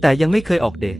แต่ยังไม่เคยออกเดท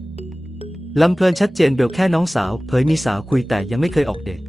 ลำเพลินชัดเจนเบลแค่น้องสาว เผยมีสาวคุยแต่ยังไม่เคยออกเดท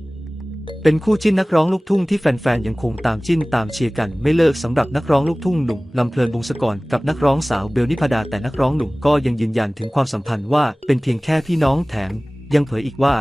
เป็นคู่จิ้นนักร้องลูกทุ่งที่แฟนๆยังคงตามจิ้นตามเชียร์กันไม่เลิกสำหรับนักร้องลูกทุ่งหนุ่มลำเพลินวงศกรกับนักร้องสาวเบลนิพดาแต่นักร้องหนุ่มก็ยังยืนยันถึงความสัมพันธ์ว่าเป็นเพียงแค่พี่น้องแถม ยังเผยอีกว่า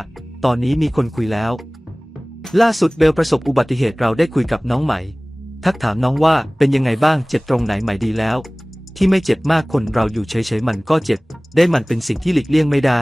ตอนนี้มีคนคุยแล้ว ล่าสุดเบลประสบอุบัติเหตุเราได้คุยกับน้องใหม่ ทักถามน้องว่าเป็นยังไงบ้างเจ็บตรงไหนใหม่ดีแล้ว ที่ไม่เจ็บมากคนเราอยู่เฉยๆมันก็เจ็บ ได้มันเป็นสิ่งที่หลีกเลี่ยงไม่ได้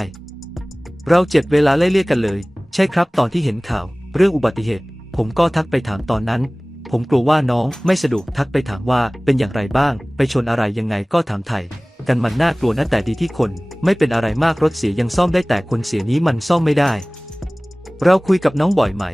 เราเจ็บเวลาไล่เลี่ยกันเลย ใช่ครับตอนที่เห็นข่าว เรื่องอุบัติเหตุ ผมก็ทักไปถามตอนนั้น ผมกลัวว่าน้องไม่สะดวกทักไปถามว่าเป็นอย่างไรบ้าง ไปชนอะไรยังไงก็ถามไถ่กันมันน่ากลัวนะแต่ดีที่คน ไม่เป็นอะไรมากรถเสียยังซ่อมได้แต่คนเสียนี้มันซ่อมไม่ได้ เราคุยกับน้องบ่อยไหม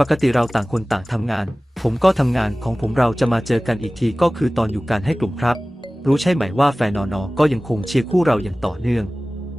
ปกติเราต่างคนต่างทำงาน ผมก็ทำงานของผมเราจะมาเจอกันอีกทีก็คือตอนอยู่การให้กลุ่มครับ รู้ใช่ไหมว่าแฟนนอนอก็ยังคงเชียร์คู่เราอย่างต่อเนื่อง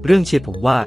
เรื่องเชียร์ผมว่า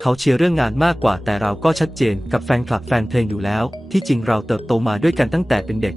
เขาเชียร์เรื่องงานมากกว่าแต่เราก็ชัดเจนกับแฟนคลับแฟนเพลงอยู่แล้ว ที่จริงเราเติบโตมาด้วยกันตั้งแต่เป็นเด็ก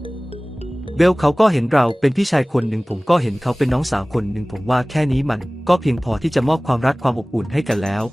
เบลเขาก็เห็นเราเป็นพี่ชายคนหนึ่งผมก็เห็นเขาเป็นน้องสาวคนหนึ่งผมว่าแค่นี้มันก็เพียงพอที่จะมอบความรักความอบอุ่นให้กันแล้ว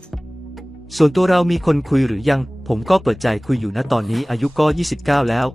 ส่วนตัวเรามีคนคุยหรือยัง ผมก็เปิดใจคุยอยู่นะตอนนี้อายุก็ 29 แล้ว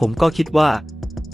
ผมก็คิดว่า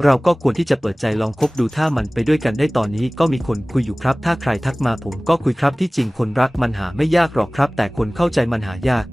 เราก็ควรที่จะเปิดใจลองคบดูถ้ามันไปด้วยกันได้ตอนนี้ก็มีคนคุยอยู่ครับ ถ้าใครทักมาผมก็คุยครับที่จริงคนรักมันหาไม่ยากหรอกครับ แต่คนเข้าใจมันหายาก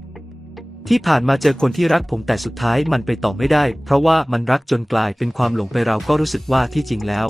ที่ผ่านมาเจอคนที่รักผมแต่สุดท้ายมันไปต่อไม่ได้ เพราะว่ามันรักจนกลายเป็นความหลงไปเราก็รู้สึกว่าที่จริงแล้ว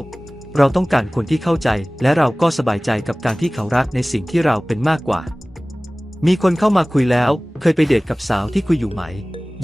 เราต้องการคนที่เข้าใจ และเราก็สบายใจกับการที่เขารักในสิ่งที่เราเป็นมากกว่า มีคนเข้ามาคุยแล้ว เคยไปเดทกับสาวที่คุยอยู่ไหม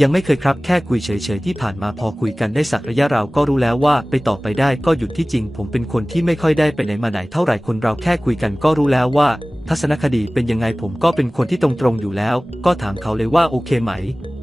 ยังไม่เคยครับแค่คุยเฉยๆที่ผ่านมาพอคุยกันได้สักระยะเราก็รู้แล้วว่าไปต่อไปได้ก็หยุดที่จริง ผมเป็นคนที่ไม่ค่อยได้ไปไหนมาไหนเท่าไหร่คนเราแค่คุยกันก็รู้แล้วว่า ทัศนคติเป็นยังไงผมก็เป็นคนที่ตรงๆอยู่แล้ว ก็ถามเขาเลยว่าโอเคไหม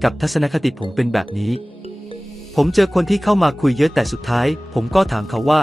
กับทัศนคติผมเป็นแบบนี้ ผมเจอคนที่เข้ามาคุยเยอะแต่สุดท้าย ผมก็ถามเขาว่า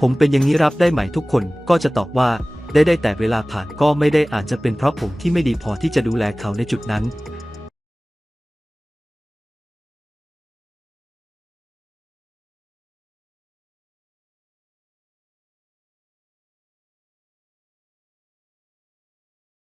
ผมเป็นอย่างนี้รับได้ไหมทุกคนก็จะตอบว่าได้ได้แต่เวลาผ่านก็ไม่ได้อาจจะเป็นเพราะผมที่ไม่ดีพอที่จะดูแลเขาในจุดนั้น